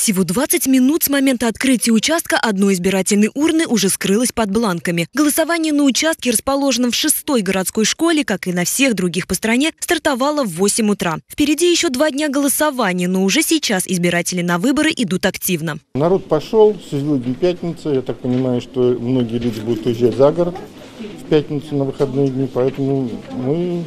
Всего 20 минут с момента открытия участка одной избирательной урны уже скрылась под бланками. Голосование на участке, расположенном в шестой городской школе, как и на всех других по стране, стартовало в 8 утра. Впереди еще два дня голосования, но уже сейчас избиратели на выборы идут активно. Народ пошел, сегодня пятница, я так понимаю, что многие люди будут уезжать за город в пятницу на выходные дни, поэтому мы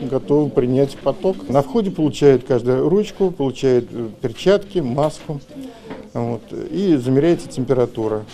готовы принять поток. На входе получает каждая ручку, получает э, перчатки, маску вот, и замеряется температура.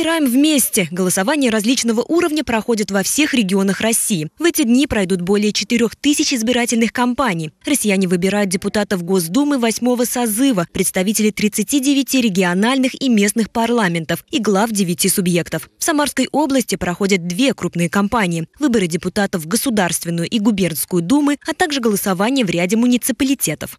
Выбираем вместе. Голосование различного уровня проходит во всех регионах России. В эти дни пройдут более 4 тысяч избирательных кампаний. Россияне выбирают депутатов Госдумы восьмого созыва, представителей 39 региональных и местных парламентов и глав 9 субъектов. В Самарской области проходят две крупные кампании – выборы депутатов в Государственную и Губернскую думы, а также голосование в ряде муниципалитетов.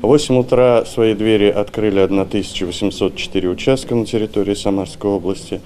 В 8 утра свои двери открыли 1804 участка на территории Самарской области.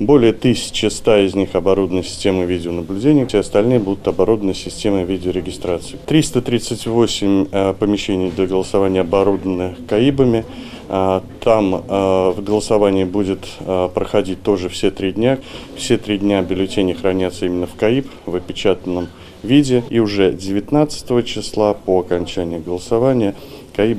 Более 1100 из них оборудованы системой видеонаблюдения, все остальные будут оборудованы системой видеорегистрации. 338 э, помещений для голосования оборудованы КАИБами. Э, там э, в голосовании будет проходить тоже все три дня. Все три дня бюллетени хранятся именно в КАИБ, в опечатанном виде. И уже 19 числа по окончании голосования КАИБ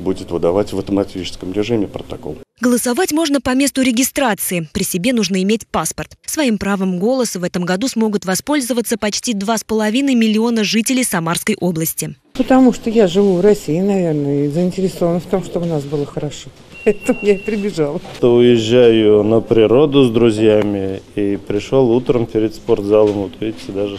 будет выдавать в автоматическом режиме протокол. Голосовать можно по месту регистрации. При себе нужно иметь паспорт. Своим правом голоса в этом году смогут воспользоваться почти 2,5 миллиона жителей Самарской области. Потому что я живу в России, наверное, и заинтересована в том, чтобы у нас было хорошо. Поэтому я и прибежала. Уезжаю на природу с друзьями и пришел утром перед спортзалом, вот видите, даже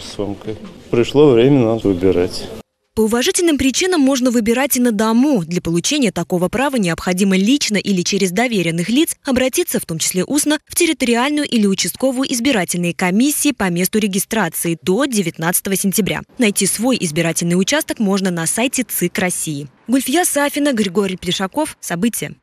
с сумкой. Пришло время нас выбирать. По уважительным причинам можно выбирать и на дому. Для получения такого права необходимо лично или через доверенных лиц обратиться, в том числе устно, в территориальную или участковую избирательные комиссии по месту регистрации до 19 сентября. Найти свой избирательный участок можно на сайте ЦИК России. Гульфия Сафина, Григорий Плешаков. События.